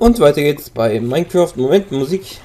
Und weiter geht's bei Minecraft. Moment, Musik.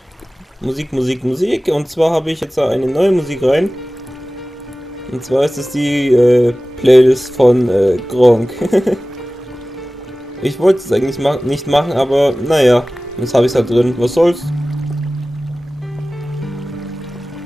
Musik, Musik, Musik. Und zwar habe ich jetzt eine neue Musik rein. Und zwar ist es die äh, Playlist von äh, Gronk. ich wollte es eigentlich ma nicht machen, aber naja, jetzt habe ich es halt drin. Was soll's?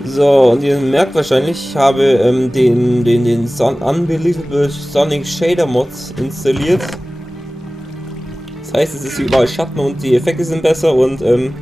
So, und ihr merkt wahrscheinlich, ich habe ähm, den, den, den Sun Unbelievable Sonic Shader Mods installiert. Das heißt, es ist überall Schatten und die Effekte sind besser und ähm,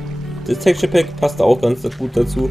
das Texture Pack passt auch ganz gut dazu.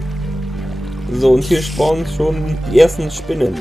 So, und hier spawnen schon die ersten Spinnen.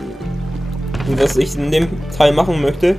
Und was ich in dem Teil machen möchte,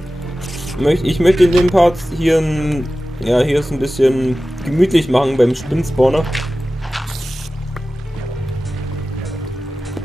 möchte ich möchte in dem Part hier ein, ja, hier ist ein bisschen gemütlich machen beim Spinnspawner.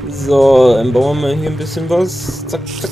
So, dann bauen wir mal hier ein bisschen was. Zack, zack.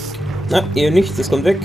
Na, eher nicht, das kommt weg.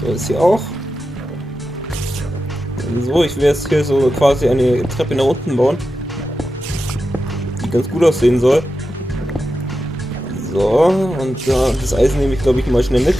So ist hier auch. So, ich werde jetzt hier so quasi eine Treppe nach unten bauen. Die ganz gut aussehen soll. So, und äh, das Eisen nehme ich glaube ich mal schnell mit.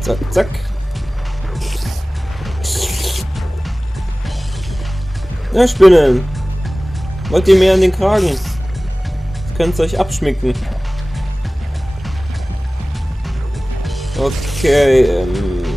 Zack, zack. Na, Spinnen. Wollt ihr mehr an den Kragen? Das könnt ihr euch abschminken. Okay, ähm,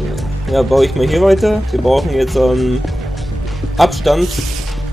ja, baue ich mal hier weiter. Wir brauchen jetzt einen Abstand,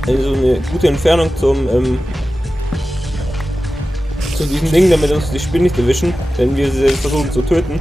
also eine gute Entfernung zum ähm, zu diesem Ding, damit uns die Spinnen nicht erwischen, wenn wir sie versuchen zu töten.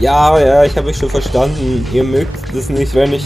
Ja, ja, ich habe euch schon verstanden. Ihr mögt das nicht, wenn ich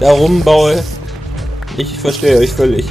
da rumbaue. Ich verstehe euch völlig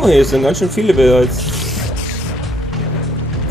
Oh, hier sind ganz schön viele bereits.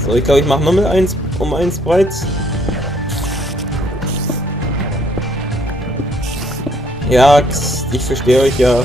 So, ich glaube, ich mache nochmal eins um eins breit. Ja, ich verstehe euch ja.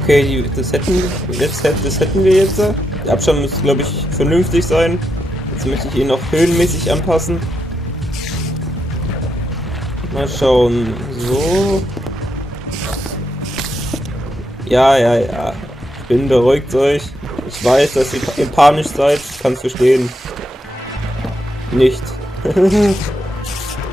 Okay, das hätten das hätten wir jetzt. Der Abstand müsste glaube ich vernünftig sein. Jetzt möchte ich ihn noch höhenmäßig anpassen. Mal schauen. So. Ja, ja, ja. Bin beruhigt euch. Ich weiß, dass ihr panisch seid. Ich kann es verstehen. Nicht.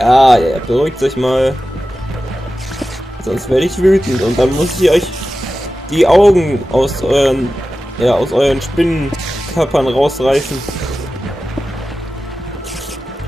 ja, ja, beruhigt euch mal. Sonst werde ich wütend und dann muss ich euch die Augen aus euren, ja, aus euren Spinnen Körpern rausreißen.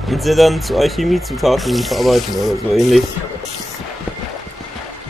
Und sie dann zu Alchemiezutaten verarbeiten oder so ähnlich.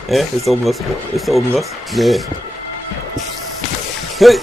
Äh, ist da oben was? Ist da oben was? Nee. Hey!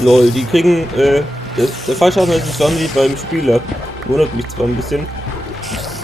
Lol, die kriegen, äh, der, der Fallschaden ist nicht wie beim Spieler. Wundert mich zwar ein bisschen.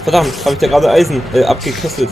Verdammt, habe ich da gerade Eisen äh, abgekesselt.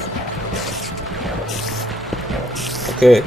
Okay.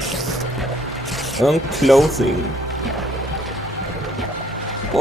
Und Closing.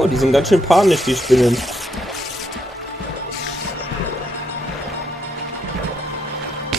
Die sind ganz schön panisch, die Spinnen.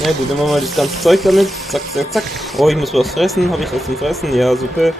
Ja gut, nehmen wir mal das ganze Zeug damit. Zack, zack, zack. Oh, ich muss was fressen. Habe ich was zum Fressen? Ja, super.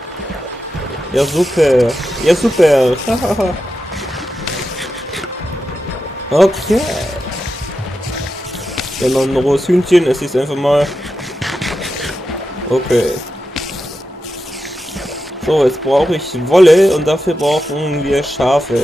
Ja, super. Ja, super. okay. Ja, noch ein rohes Hühnchen. Es ist einfach mal. Okay. So, jetzt brauche ich Wolle und dafür brauchen wir Schafe.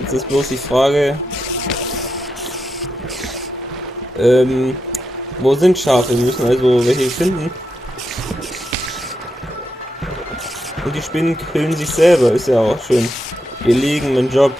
Jetzt ist bloß die Frage, ähm, wo sind Schafe? Wir müssen also welche finden. Und die Spinnen killen sich selber, ist ja auch schön. Wir legen meinen Job.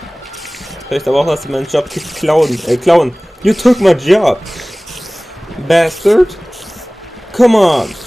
Vielleicht aber auch, dass sie meinen Job klauen. Äh, klauen. You took my job. Bastard. Come on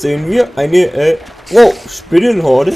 sehen wir eine äh, oh, Spinnenhorde,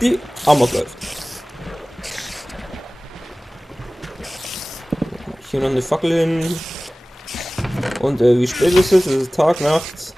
die amok läuft. Hier noch eine Fackel hin. Und äh, wie spät ist es? Es ist Tag, Nacht,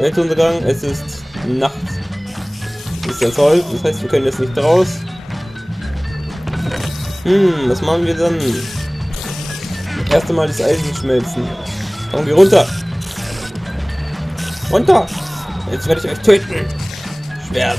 Weltuntergang, es ist Nacht. Ist ja toll, das heißt wir können jetzt nicht raus. Hm, was machen wir dann? Erst einmal das Eisen schmelzen. Komm, geh runter! Runter! Jetzt werde ich euch töten. Schwert.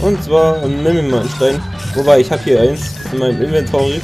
Und zwar ein Mimimannstein. Wobei, ich habe hier eins in meinem Inventory.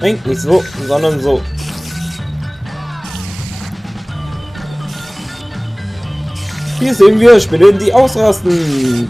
Nein, nicht so, sondern so. Hier sehen wir Spinnen, die ausrasten.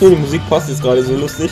Die Musik passt jetzt gerade so lustig.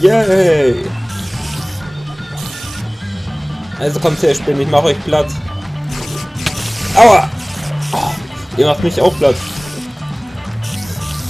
Yay! Also kommt her, Spinnen, ich mache euch platt. Aua! Oh, ihr macht mich auch platt.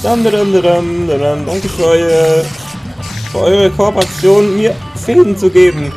Dam, dam, dam, dam, Danke für eure, für eure Kooperation, mir Fäden zu geben.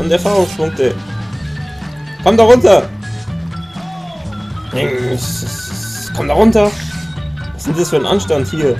Und Erfahrungspunkte. Komm da runter! Komm da runter! Was ist das für ein Anstand hier?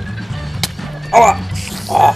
Aua! Oh,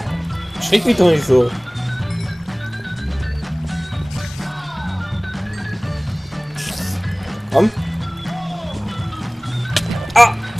schreck mich doch nicht so.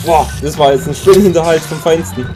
Boah, das war jetzt ein Spinnenhinterhalt vom Feinsten.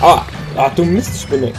Ah! Ah, du Mistspinne.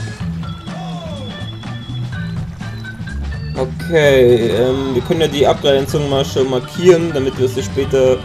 Okay, ähm, wir können ja die Abgrenzung mal schon markieren, damit wir es später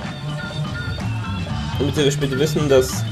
damit wir später wissen, dass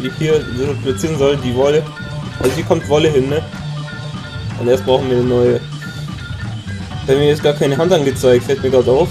wir hier platzieren soll, die Wolle. Also hier kommt Wolle hin, ne? Und erst brauchen wir eine neue. Wenn mir jetzt gar keine Hand angezeigt, fällt mir gerade auf.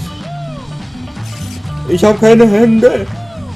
Ich habe keine Hände!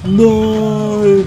Nein!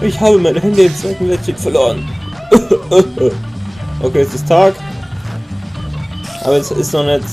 Ich habe meine Hände im Zweiten Weltkrieg verloren. okay, es ist Tag. Aber es ist noch nicht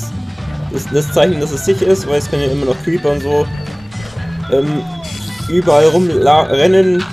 das, das Zeichen, dass es sicher ist, weil es können ja immer noch Creeper und so ähm, überall rumrennen,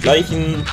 schleichen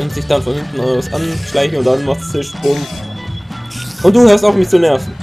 und sich dann von hinten aus anschleichen und dann macht es Bumm. Und du hörst auf mich zu nerven.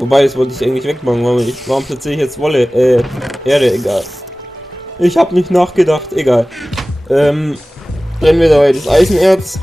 Wobei, das wollte ich eigentlich wegmachen, warum, ich, warum platziere ich jetzt Wolle, äh, Erde, egal. Ich habe nicht nachgedacht, egal. Ähm, brennen wir dabei das Eisenerz.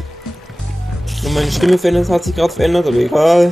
Und meine Stimme verändert, hat sich gerade verändert, aber egal.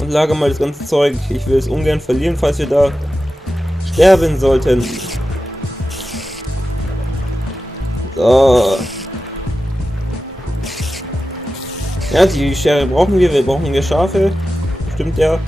Und lage mal das ganze Zeug. Ich will es ungern verlieren, falls wir da sterben sollten. So. Ja, die Schere brauchen wir. Wir brauchen hier Schafe. Stimmt ja.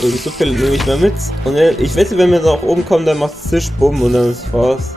So, die Suppe nehme ich mal mit. Und ich wette, wenn wir da auch oben kommen, dann macht es Zisch, bumm und dann ist Spaß.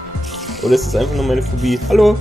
Oder ist das einfach nur meine Phobie? Hallo?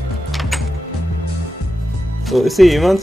So, ist hier jemand?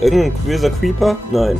Irgendein böser Creeper? Nein.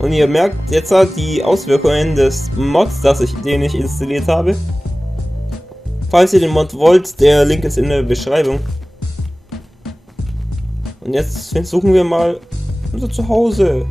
Und ihr merkt jetzt halt die Auswirkungen des Mods, das ich, den ich installiert habe. Falls ihr den Mod wollt, der Link ist in der Beschreibung. Und jetzt suchen wir mal unser Zuhause.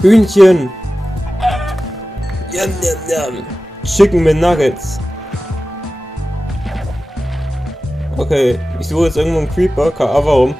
Hühnchen. Yum, yum, yum. Chicken mit Nuggets. Okay, ich suche jetzt irgendwo einen Creeper. Ah, warum?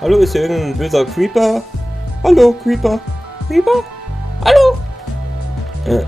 Hallo, ist hier irgendein böser Creeper? Hallo, Creeper. Creeper? Hallo? Äh.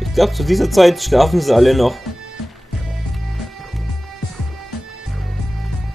Ich glaube, zu dieser Zeit schlafen sie alle noch.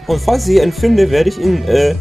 Und falls ich ihn finde, werde ich ihn, äh,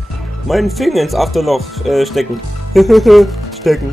meinen Finger ins Achterloch äh, stecken. stecken.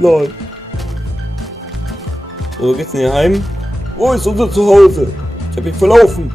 Lol. So, geht's denn hier heim? Wo ist unser Zuhause? Ich habe mich verlaufen.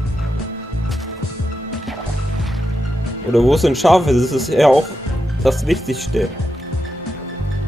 Oder wo sind Schafe? Das ist ja auch das Wichtigste.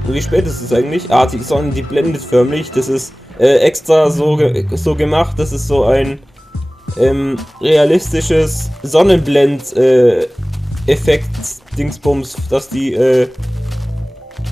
Und wie spät ist es eigentlich? Ah, die Sonne, die blendet förmlich. Das ist äh, extra so, ge so gemacht. Das ist so ein ähm, realistisches Sonnenblend-Effekt äh, dass die äh,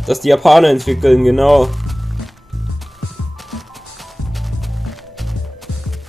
dass die Japaner entwickeln, genau.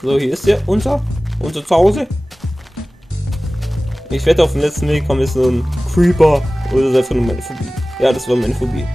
So, hier ist der unser, unser Zuhause. Ich wette, auf den letzten Weg kommt jetzt so ein Creeper. Oder ist einfach nur meine Phobie? Ja, das war meine Phobie.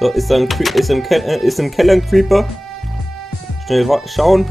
So, ist da ein Cre ist im, Ke äh, ist im Keller ein Creeper? Schnell schauen.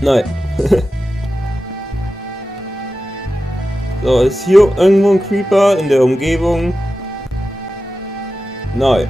Nein. so, ist hier irgendwo ein Creeper in der Umgebung? Nein.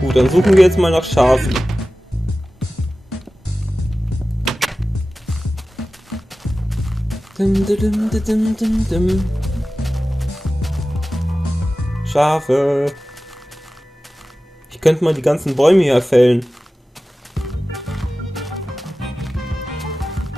Gut, dann suchen wir jetzt mal nach Schafen. Schafe. Ich könnte mal die ganzen Bäume hier fällen.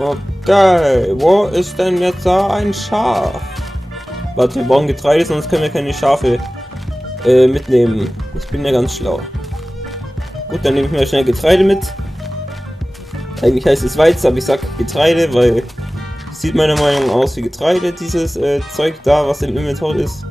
Okay, wo ist denn jetzt da ein Schaf? Warte, wir brauchen Getreide, sonst können wir keine Schafe äh, mitnehmen. Ich bin ja ganz schlau. Gut, dann nehme ich mal schnell Getreide mit. Eigentlich heißt es Weizen, aber ich sag Getreide, weil es sieht meiner Meinung nach aus wie Getreide, dieses äh, Zeug da, was im Inventar ist.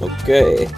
Okay.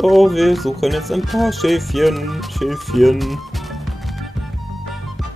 So, wir suchen jetzt ein paar Schäfchen. Schäfchen.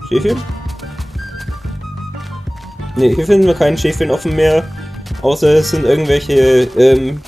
Schäfchen? Ne, hier finden wir keinen Schäfchen auf dem Meer. Außer es sind irgendwelche ähm,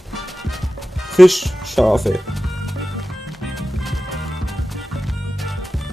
Fischschafe.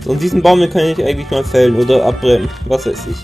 So, und diesen Baum kann ich eigentlich mal fällen oder abbrennen. Was weiß ich.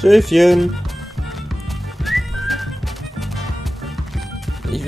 Schäfchen.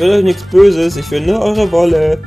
Will euch nichts Böses, ich will nur eure Wolle.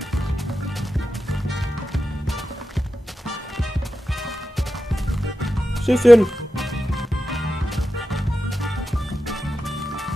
Schäfchen.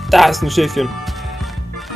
Da ist ein Schäfchen.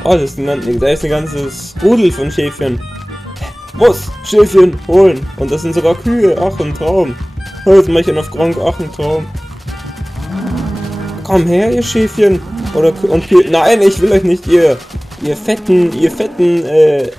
Oh, das ist ein, da ist ein ganzes Rudel von Schäfchen. Muss Schäfchen holen. Und das sind sogar Kühe. Ach, ein Traum. Einen auf Gronk. Ach, ein Traum. Komm her, ihr Schäfchen. Oder und Kühe. Nein, ich will euch nicht, ihr. Ihr fetten, ihr fetten, äh.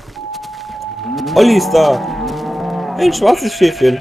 Ollis da. Ein schwarzes Schäfchen.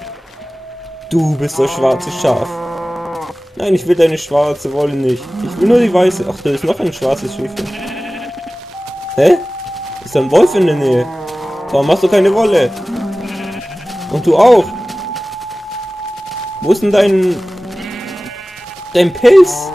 Du bist das schwarze Schaf. Nein, ich will deine schwarze Wolle nicht. Ich will nur die weiße. Ach, da ist noch ein schwarzes Schäfchen. Hä? Ist da ein Wolf in der Nähe? Warum machst du keine Wolle? Und du auch. Wo ist denn dein... Dein Pilz?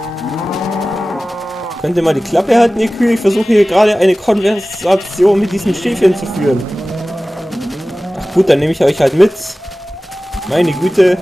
Könnt ihr mal die Klappe halten, ihr Kühe? Ich versuche hier gerade eine Konversation mit diesen Schäfchen zu führen. Ach gut, dann nehme ich euch halt mit. Meine Güte.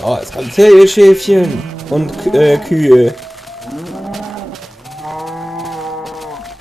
Ja, es kommt Schäfchen. Und äh, Kühe.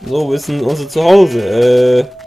So, wir sind unser Zuhause. Äh.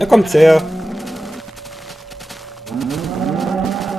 Na kommt's her.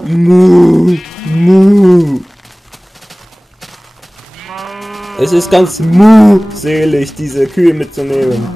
Mu, mu. Es ist ganz mu-selig, diese Kühe mitzunehmen.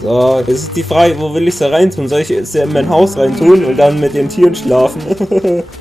So, jetzt ist die Frage, wo will ich sie reintun? Soll ich sie in mein Haus reintun und dann mit den Tieren schlafen?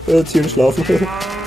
Tieren schlafen.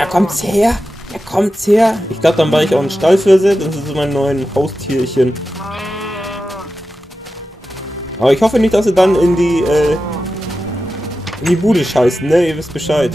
ja, kommt's her! Ja, kommt's her! Ich glaube, dann war ich auch einen Stall für sie. Das sind so meine neuen Haustierchen. Aber ich hoffe nicht, dass sie dann in die, äh, in die Bude scheißen, ne? Ihr wisst Bescheid.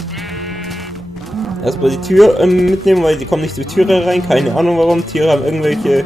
Erstmal die Tür ähm, mitnehmen, weil die kommen nicht durch die Türe rein. Keine Ahnung warum. Tiere haben irgendwelche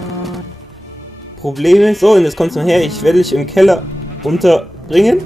Probleme. So, und jetzt kommst du her. Ich werde dich im Keller unterbringen.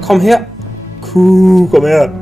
Komm her. Kuh, komm her.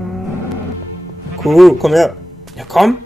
Kuh, komm her. Ja, komm.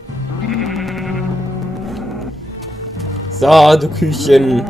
So, du Küchen.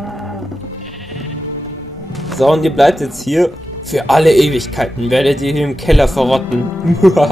So, und ihr bleibt jetzt hier. Für alle Ewigkeiten werdet ihr hier im Keller verrotten.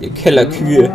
Ihr Kellerkühe.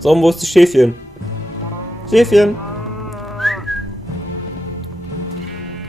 So, wo ist die Schäfchen? Schäfchen.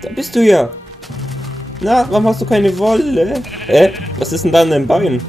Da bist du ja. Na, warum hast du keine Wolle? Hä? Was ist denn da an deinem Bein?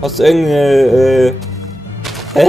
Hast du irgendeine, äh... Hä?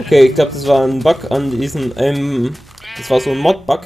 Okay, ich glaube, das war ein Bug an diesem, ähm... Das war so ein Mod-Bug.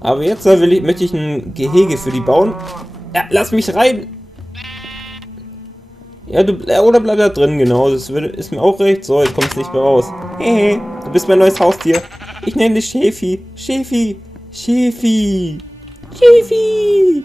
Aber jetzt will ich, möchte ich ein Gehege für die bauen. Ja, lass mich rein. Ja, du, oder bleib da drin, genau. Das ist mir auch recht. So, jetzt kommst du nicht mehr raus. Hehe, du bist mein neues Haustier. Ich nenne dich Schäfi. Schäfi. Schäfi. Schäfi.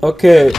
Okay.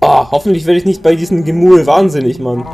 Oh, hoffentlich werde ich nicht bei diesem Gemul wahnsinnig, Mann.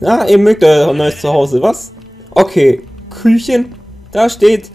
Na, ihr mögt euer neues Zuhause, was? Okay. Küchen. Da steht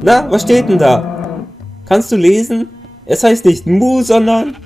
na, was steht denn da? Kannst du lesen? Es heißt nicht Mu, sondern...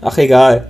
Ach, egal.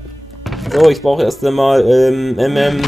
So, ich brauche erst einmal ähm, MM.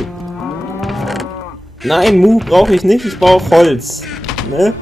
Nein, Mu brauche ich nicht, ich brauche Holz. Ne?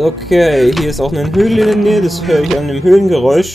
Okay, hier ist auch eine Höhle in der Nähe, das höre ich an dem Höhlengeräusch.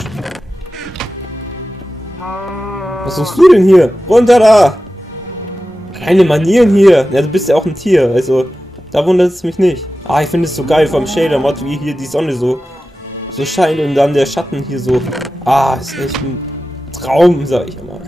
Was suchst du denn hier? Runter da! Keine Manieren hier! Ja, du bist ja auch ein Tier, also da wundert es mich nicht. Ah, ich finde es so geil vom Shader-Mod, wie hier die Sonne so, so scheint und dann der Schatten hier so. Ah, ist echt ein Traum, sag ich mal.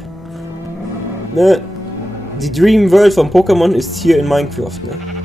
Ne? Die Dream World von Pokémon ist hier in Minecraft, ne?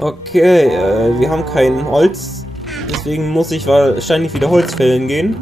Okay, äh, wir haben kein Holz. Deswegen muss ich wahrscheinlich wieder Holz fällen gehen.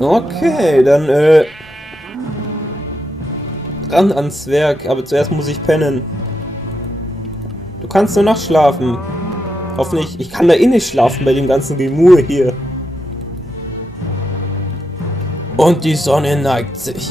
Okay, dann äh, ran ans Werk, aber zuerst muss ich pennen. Du kannst nur nachts schlafen. Hoffentlich, ich kann da eh nicht schlafen bei dem ganzen Gemur hier. Und die Sonne neigt sich.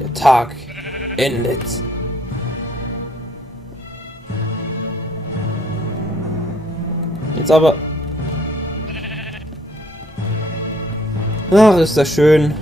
Der Tag endet. Jetzt aber... Ach, ist das schön.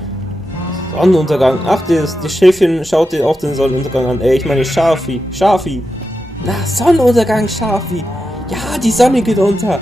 Sonnenuntergang. Ach, das, die Schäfchen schaut dir auch den Sonnenuntergang an. Ey, ich meine Schafi. Schafi. Na, Sonnenuntergang, Schafi. Ja, die Sonne geht unter.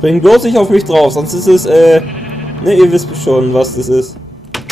Spring bloß nicht auf mich drauf, sonst ist es, äh, ne, ihr wisst schon, was das ist.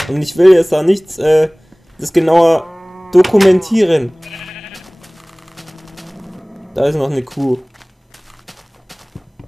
Und ich will jetzt da nichts, äh, das genauer dokumentieren. Da ist noch eine Kuh.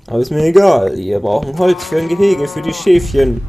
Aber ist mir egal. Wir brauchen Holz für ein Gehege, für die Schäfchen.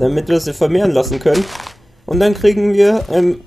Damit wir sie vermehren lassen können. Und dann kriegen wir, ähm,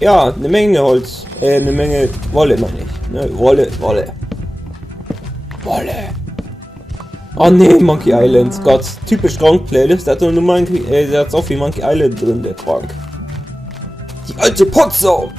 ja, eine Menge Holz. Äh, eine Menge Wolle, meine ich. Ne? Wolle, Wolle. Wolle. Oh ne, Monkey Island. Gott, typisch Gronk Playlist. Der hat äh, der hat so viel Monkey Island drin, der Gronk. Die alte Potzo!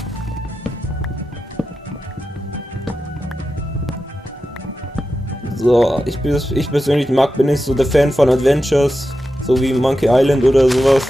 So, ich, ich persönlich mag, bin nicht so der Fan von Adventures, so wie Monkey Island oder sowas.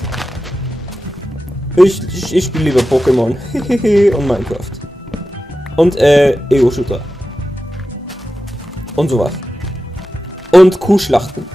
Ich, ich, ich spiele lieber Pokémon und Minecraft. Und äh, Ego-Shooter. Und sowas. Und Kuhschlachten.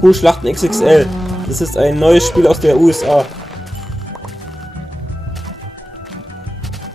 Kuhschlachten XXL. Das ist ein neues Spiel aus der USA.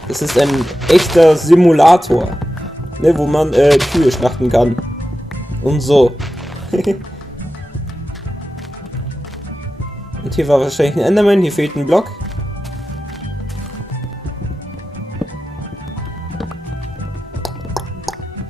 Das ist ein echter Simulator. Ne, wo man äh, Kühe schlachten kann. Und so. Und hier war wahrscheinlich ein Enderman. Hier fehlt ein Block.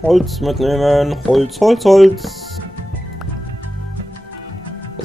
Holz mitnehmen. Holz, Holz, Holz.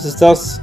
Was ist das?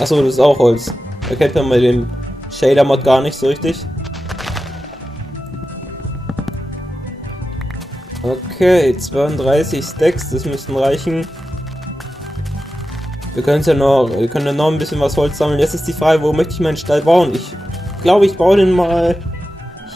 Achso, das ist auch Holz. Erkennt man bei dem Shader-Mod gar nicht so richtig. Okay, 32 Stacks, das müssten reichen. Wir können ja noch, wir können ja noch ein bisschen was Holz sammeln. Jetzt ist die Frage, wo möchte ich meinen Stall bauen? Ich glaube, ich baue den mal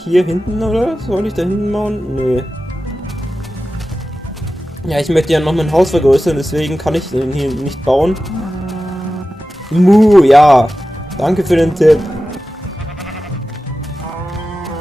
hier hinten, oder? Soll ich da hinten bauen? Nee. Ja, ich möchte ja noch mein Haus vergrößern, deswegen kann ich den hier nicht bauen. Mu, ja. Danke für den Tipp.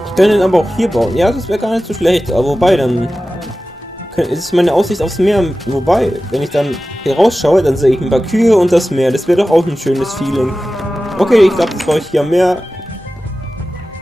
Ich könnte ihn aber auch hier bauen. Ja, das wäre gar nicht so schlecht. Aber wobei, dann ist meine Aussicht aufs Meer. Wobei, wenn ich dann hier rausschaue, dann sehe ich ein paar Kühe und das Meer. Das wäre doch auch ein schönes Feeling. Okay, ich glaube, das brauche ich hier mehr.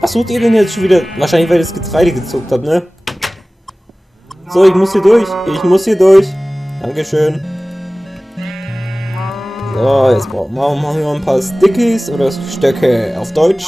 Was sucht ihr denn jetzt schon wieder? Wahrscheinlich, weil das Getreide gezuckt hat, ne? So, ich muss hier durch. Ich muss hier durch. Dankeschön. So, jetzt machen wir ein paar Stickies oder Stöcke auf Deutsch.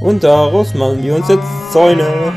Und daraus machen wir uns jetzt Zäune.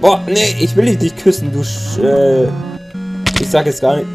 Boah, nee, ich will dich nicht küssen, du Sch äh, Ich sag jetzt gar nicht...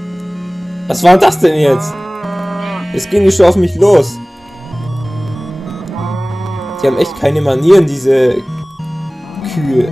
Was war das denn jetzt? Es ging nicht schon auf mich los. Die haben echt keine Manieren, diese Kühe.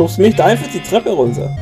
Schubst mich da einfach die Treppe runter.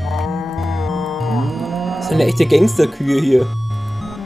Das sind eine echte Gangsterkühe hier.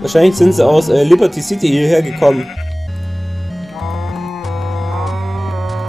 Wahrscheinlich sind sie aus äh, Liberty City hierher gekommen.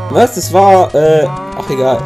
Was? Das war, äh, ach egal.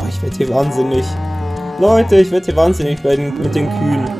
Oh, ich werde hier wahnsinnig. Leute, ich werde hier wahnsinnig bei den, mit den Kühen.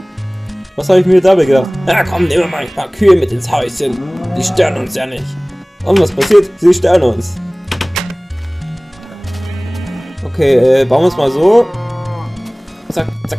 Was habe ich mir dabei gedacht? Na komm, nehmen wir mal ein paar Kühe mit ins Häuschen. Die stören uns ja nicht. Und was passiert? Sie stören uns. Okay, äh, bauen wir es mal so. Zack, zack,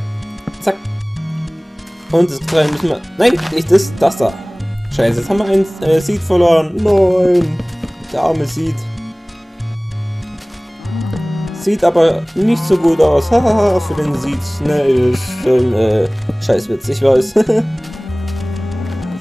zack. Und das kleine müssen wir... Nein, nicht das, das da. Scheiße, jetzt haben wir ein äh, Seed verloren. Nein, der arme Seed. Sieht aber nicht so gut aus. Hahaha, für den Seed. Ne, ist ein äh, Scheißwitz, ich weiß.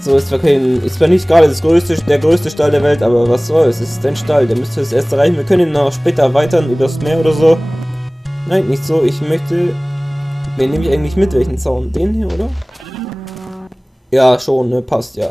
so, ist zwar kein, ist zwar nicht gerade das größte, der größte Stall der Welt, aber was soll's, es ist ein Stall, der müsste das erste reichen. Wir können ihn noch später erweitern, übers Meer oder so. Nein, nicht so, ich möchte... Wen nehme ich eigentlich mit? Welchen Zaun? Den hier, oder? Ja, schon, ne, passt ja.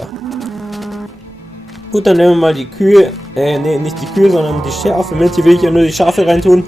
Gut, dann nehmen wir mal die Kühe, äh, ne, nicht die Kühe, sondern die Schafe mit. Hier will ich ja nur die Schafe reintun.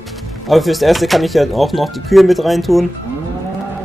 Aber fürs Erste kann ich ja auch noch die Kühe mit reintun.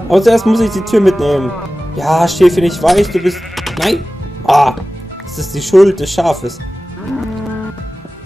Aber zuerst muss ich die Tür mitnehmen. Ja, Schäfchen, ich weiß, du bist... Nein! Ah! Das ist die Schuld des Schafes.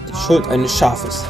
Die Schuld eines Schafes.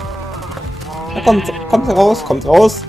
Na, kommt, kommt raus, kommt raus.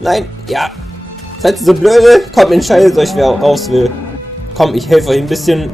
Nein, ja. Seid ihr so blöde? Komm, entscheidet euch, wer raus will. Komm, ich helfe euch ein bisschen.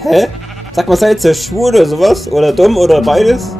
Hä? Sag mal, seid ihr schwul oder sowas? Oder dumm oder beides?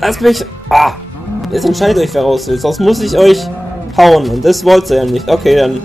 Lass mich... Ah! Jetzt entscheidet euch, wer raus will. Sonst muss ich euch hauen. Und das wollt ihr ja nicht. Okay, dann...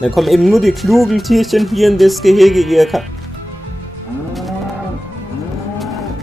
Dann kommen eben nur die klugen Tierchen hier in das Gehege. Ihr kann...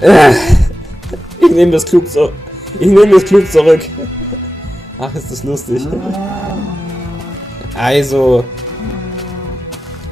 Ich nehme das klug so. Ich nehme das klug zurück. Ach, ist das lustig. Also.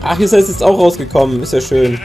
Ach, ihr seid jetzt auch rausgekommen. Ist ja schön.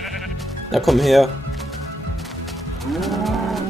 Na, komm her.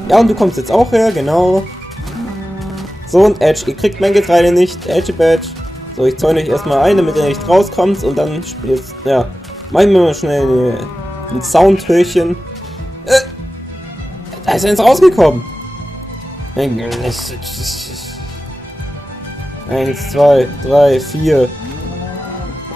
Ja, und du kommst jetzt auch her, genau. So, und Edge, ihr kriegt mein Getreide nicht. Edge Badge. So, ich zäune euch erstmal ein, damit ihr nicht rauskommt. Und dann jetzt, ja, machen wir mal schnell ein Soundhörchen. Äh, da ist eins rausgekommen. Eins, zwei, drei, vier.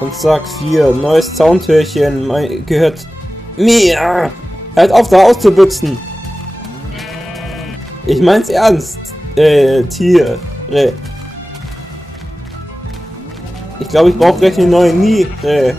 Und zack, vier. Neues Soundhörchen. Gehört mir. Hört auf, da auszubüchsen. Ich mein's ernst. Äh, Tiere. Ich glaube, ich brauche gleich eine neue Niere.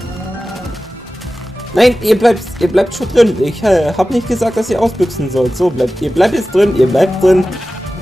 Nein, ihr bleibt, ihr bleibt schon drin. Ich äh, habe nicht gesagt, dass ihr ausbüchsen sollt. So, bleibt, ihr bleibt jetzt drin, ihr bleibt drin.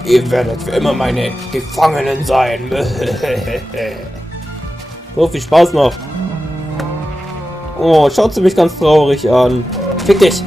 Ihr werdet für immer meine Gefangenen sein. so, viel Spaß noch. Oh, schaut sie mich ganz traurig an. Fick dich.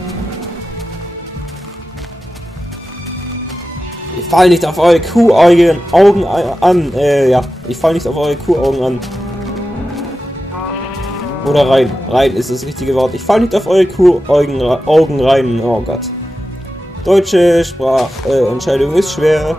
Fall nicht auf eure Kuhaugen Augen an. Äh, ja. Ich fall nicht auf eure Kuhaugen an. Oder rein. Rein ist das richtige Wort. Ich fall nicht auf eure Kuhaugen Augen rein. Oh Gott. Deutsche Sprachentscheidung äh, ist schwer.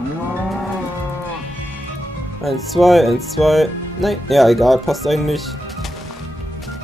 1, 2, 1, 2. Nein, ja, egal, passt eigentlich.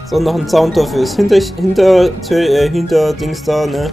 So, noch ein Soundtor fürs hinter, hinter, äh, hinter Dings da, ne?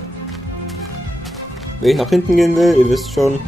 Wenn ich nach hinten gehen will, ihr wisst schon.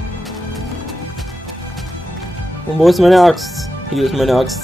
Und wo ist meine Axt? Hier ist meine Axt.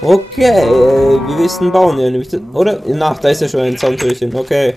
Okay, du denn bauen? Ja, oder? Nach, da ist ja schon ein Soundtürchen. Okay.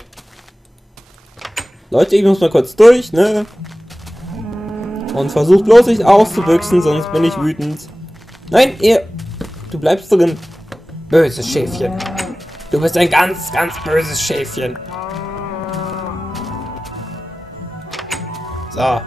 Leute, ich muss mal kurz durch, ne? Und versucht bloß nicht auszubüchsen, sonst bin ich wütend. Nein, ihr... Du bleibst drin. Böses Schäfchen. Du bist ein ganz, ganz böses Schäfchen. So.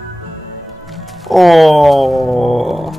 Oh.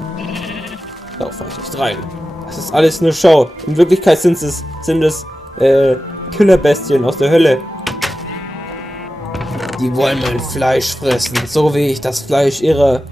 Da fahre ich nicht rein. Das ist alles nur Show. In Wirklichkeit sind es, sind es äh, Killerbestien aus der Hölle. Die wollen mein Fleisch fressen, so wie ich das Fleisch ihrer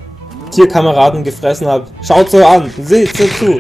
Tierkameraden gefressen habe. Schaut so an, seht so zu.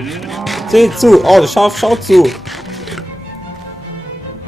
Seht zu. Oh, das Schaf schaut zu.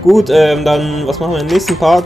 Gut, ähm, dann, was machen wir im nächsten Part?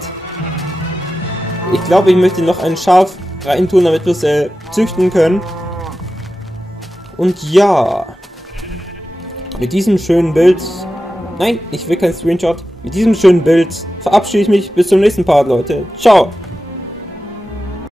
Ich glaube, ich möchte noch ein Schaf reintun, damit wir es äh, züchten können. Und ja. Mit diesem schönen Bild... Nein, ich will kein Screenshot. Mit diesem schönen Bild verabschiede ich mich. Bis zum nächsten Part, Leute. Ciao.